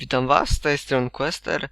Witam Was, z tej strony Quester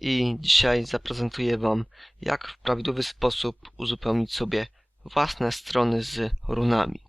i dzisiaj zaprezentuję Wam jak w prawidłowy sposób uzupełnić sobie własne strony z runami.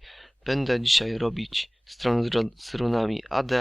Będę dzisiaj robić strony z runami AD,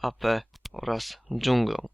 AP oraz dżunglą.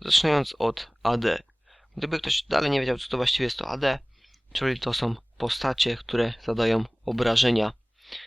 Zaczynając od AD. Gdyby ktoś dalej nie wiedział co to właściwie jest to AD, czyli to są postacie, które zadają obrażenia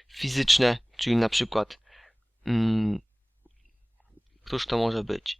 fizyczne, czyli na przykład mm, Któż to może być?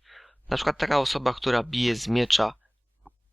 Na przykład taka osoba, która bije z miecza,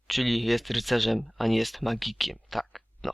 czyli jest rycerzem, a nie jest magikiem. Tak, no.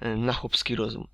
Na chłopski rozum.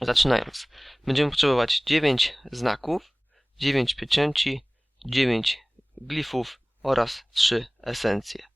Zaczynając. Będziemy potrzebować 9 znaków, 9 pieczęci, 9 glifów oraz 3 esencje.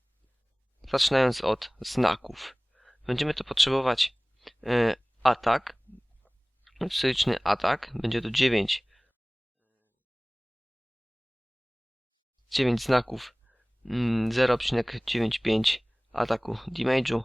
Zaczynając od znaków. Będziemy to potrzebować y, atak, psychiczny atak. Będzie to 9 9 znaków mm, 0,95 ataku damage'u,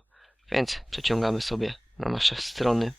więc przeciągamy sobie na nasze strony.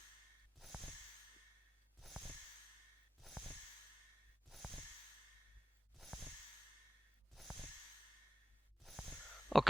Ok,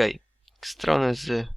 strony z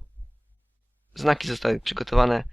znaki zostały przygotowane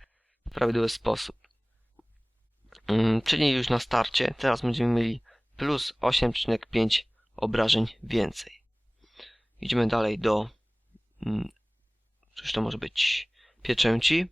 w prawidłowy sposób. Mm, czyli już na starcie, teraz będziemy mieli plus 8,5 obrażeń więcej. Idziemy dalej do. mm, Cóż to może być? Pieczęci.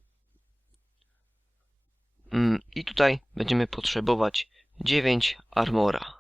Mm, I tutaj będziemy potrzebować 9 armora.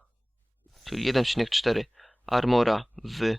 Czyli 1,4 armora w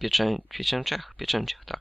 pieczę... pieczęciach? Pieczęciach, tak.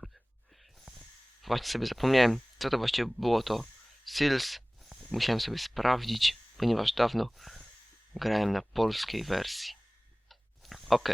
Właśnie sobie zapomniałem, co to właściwie było to Seals. Musiałem sobie sprawdzić, ponieważ dawno grałem na polskiej wersji. Ok.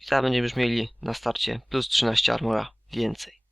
I teraz będziemy już mieli na starcie plus 13 armora więcej.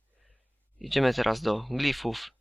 Idziemy teraz do glifów.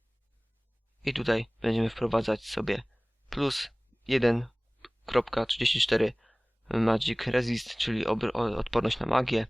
I tutaj będziemy wprowadzać sobie plus 1.34 Magic Resist, czyli odporność na magię.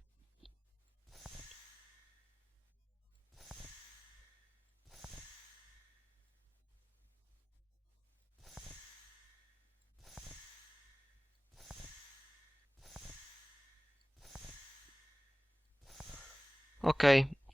Ok.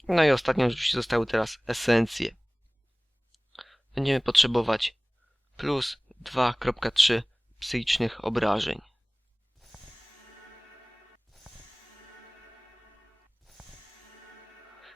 No i ostatnią oczywiście zostały teraz esencje. Będziemy potrzebować plus 2.3 psychicznych obrażeń.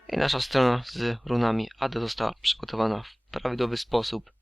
I nasza strona z runami AD została przygotowana w prawidłowy sposób.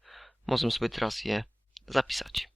Możemy sobie teraz je zapisać.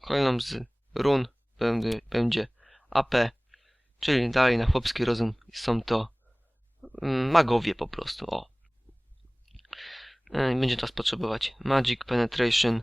Kolejną z run będzie, będzie AP Czyli dalej na chłopski rozum są to mm, magowie po prostu, o. E, Będzie teraz potrzebować Magic Penetration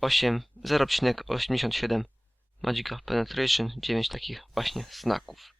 8, 0,87 Magic Penetration, 9 takich właśnie znaków.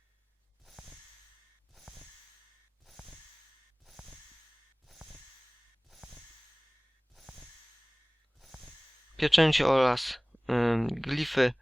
Pieczęcie oraz ym, glify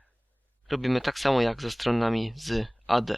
robimy tak samo jak ze stronami z AD.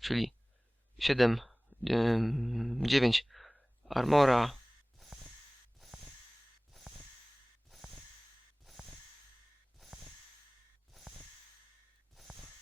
Czyli 7, ym, 9 armora.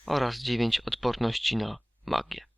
Oraz 9 odporności na magię.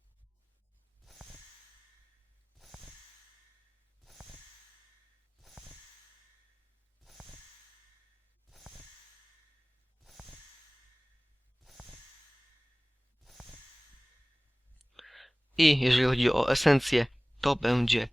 I jeżeli chodzi o esencję, to będzie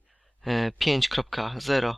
e, 5.0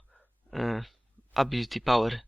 e, Ability Power.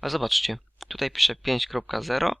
A zobaczcie, tutaj piszę 5.0,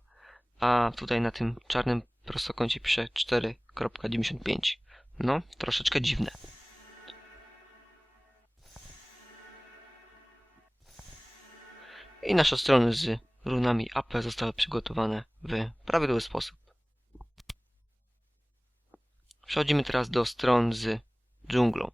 a tutaj na tym czarnym prostokącie piszę 4.95. No, troszeczkę dziwne. I nasze strony z runami AP zostały przygotowane w prawidłowy sposób. Przechodzimy teraz do stron z dżunglą.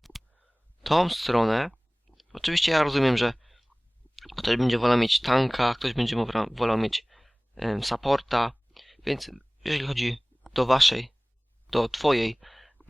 Tą stronę, oczywiście ja rozumiem, że ktoś będzie wolał mieć tanka, ktoś będzie wolał- mieć em, supporta, więc jeżeli chodzi do waszej, do twojej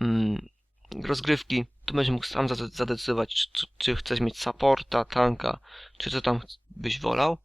mm, rozgrywki, to będziesz mógł sam zade- zadecydować, czy, czy chcesz mieć supporta, tanka, czy co tam byś wolał,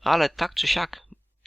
ale tak czy siak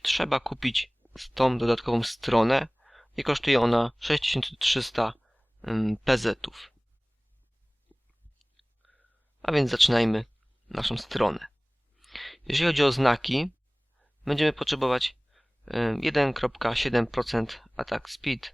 trzeba kupić tą dodatkową stronę i kosztuje ona 6300 ym, PZ-ów. A więc zaczynajmy naszą stronę. Jeżeli chodzi o znaki, będziemy potrzebować ym, 1.7% attack speed,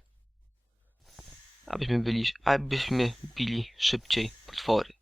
abyśmy byli, abyśmy bili szybciej potwory. Ym,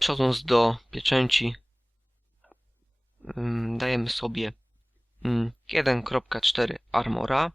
Przechodząc do pieczęci, dajemy sobie ym, 1.4 armora.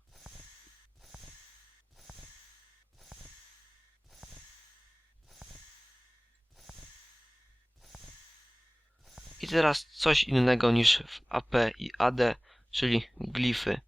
I teraz coś innego niż w AP i AD, czyli glify.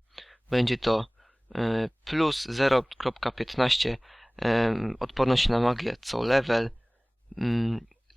Będzie to y, plus 0.15 em, odporność na magię co level.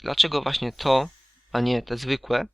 Dlaczego właśnie to, a nie te zwykłe?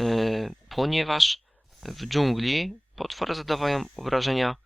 Y, Ponieważ w dżungli potwory zadawają obrażenia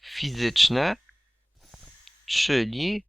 fizyczne, czyli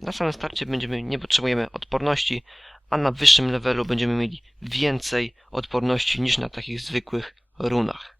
na samym starcie będziemy, nie potrzebujemy odporności, a na wyższym levelu będziemy mieli więcej odporności niż na takich zwykłych runach.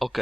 Ok.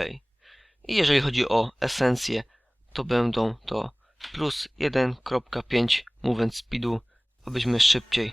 I jeżeli chodzi o esencję, to będą to plus 1.5 movement speedu, abyśmy szybciej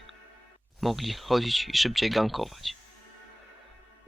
mogli chodzić i szybciej gankować.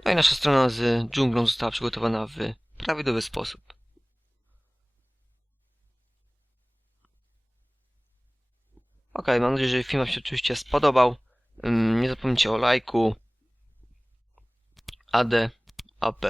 No i nasza strona z dżunglą została przygotowana w prawidłowy sposób. Ok, mam nadzieję, że film Wam się oczywiście spodobał. Ym, Nie zapomnijcie o lajku. AD, AP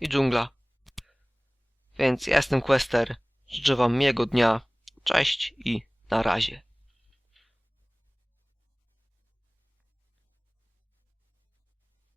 i dżungla. Więc ja jestem Quester. Życzę Wam miłego dnia. Cześć i na razie.